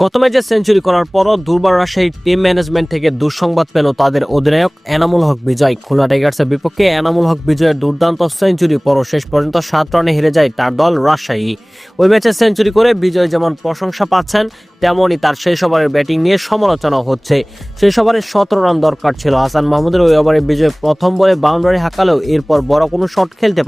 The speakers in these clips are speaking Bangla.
গত ম্যাচে সেঞ্চুরি করার পরও দুর্বার রাজশাহী টিম ম্যানেজমেন্ট থেকে দুঃসংবাদ পেল তাদের অধিনায়ক এনামুল হক বিজয়। খুলনা টাইগার্সের বিপক্ষে এনামুল হক বিজয়ের দুর্দান্ত সেঞ্চুরি পরও শেষ পর্যন্ত সাত রানে হেরে যায় তার দল রাজশাহী। ওই ম্যাচে সেঞ্চুরি করে বিজয় যেমন প্রশংসা পাচ্ছেন তেমনই তার শেষ ওভারের ব্যাটিং নিয়ে সমালোচনা হচ্ছে। শেষ ওভারে সতেরো রান দরকার ছিল হাসান মাহমুদের, ওই ওভারে বিজয় প্রথম বলে বাউন্ডারি হাঁকালেও এরপর বড় কোনো শট খেলতে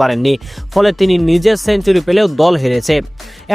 পারেননি, ফলে তিনি নিজের সেঞ্চুরি পেলেও দল হেরেছে।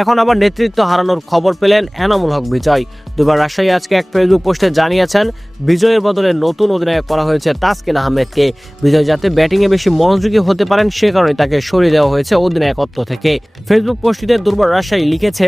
এখন আবার নেতৃত্ব হারানোর খবর পেলেন এনামুল হক বিজয়। দুবার রাজশাহী আজকে এক ফেসবুক পোস্টে জানিয়েছেন, বিজয়ের বদলে নতুন অধিনায়ক করা হয়েছে তাসকিন আহমেদকে। বিজয় যাতে ব্যাটিংয়ে বেশি মনোযোগী হতে পারেন সে কারণে তাকে সরিয়ে দেওয়া হয়েছে অধিনায়কত্ব থেকে। ফেসবুক পোস্টটিতে দুর্বার রাজশাহী লিখেছে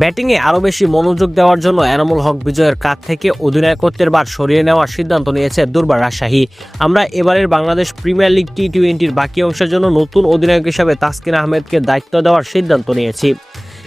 ব্যাটিংয়ে আরও বেশি মনোযোগ দেওয়ার জন্য এনামুল হক বিজয়ের কাছ থেকে অধিনায়কত্বের বার সরিয়ে নেওয়ার সিদ্ধান্ত নিয়েছে দুর্বার রাজশাহী। আমরা এবারের বাংলাদেশ প্রিমিয়ার লিগ টি টোয়েন্টির বাকি অংশের জন্য নতুন অধিনায়ক হিসাবে তাসকিন আহমেদকে দায়িত্ব দেওয়ার সিদ্ধান্ত নিয়েছি।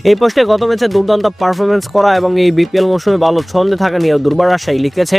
এই পোস্টে গত ম্যাচে দুর্দান্ত পারফরমেন্স করা এবং এই বিপিএল মৌসুমে ভালো ছন্দে থাকা নিয়েও দুর্বার রাজশাহী লিখেছে।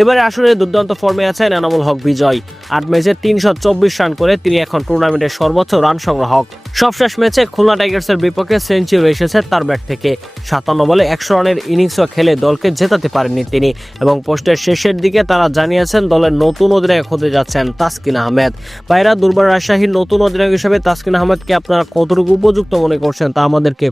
এবারে আসলে দুর্দান্ত ফর্মে আছেন এনামুল হক বিজয়। আট ম্যাচে তিনশো চব্বিশ রান করে তিনি এখন টুর্নামেন্টের সর্বোচ্চ রান সংগ্রাহক সবশেষ ম্যাচে খুলনা টাইগার্সের বিপক্ষে সেঞ্চুরি এসেছে তার ব্যাট থেকে। সাতান্ন বলে একশো রানের ইনিংসও খেলে দলকে জেতাতে পারেননি তিনি এবং পোস্টের শেষের দিকে তারা জানিয়েছেন দলের নতুন অধিনায়ক হতে যাচ্ছেন তাসকিন আহমেদ। বাইরা দুর্বার রাজশাহীর নতুন অধিনায়ক হিসেবে তাসকিন আহমেদকে আপনারা কতটুকু উপযুক্ত মনে করছেন তা আমাদেরকে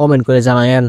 কমেন্ট করে জানায়েন।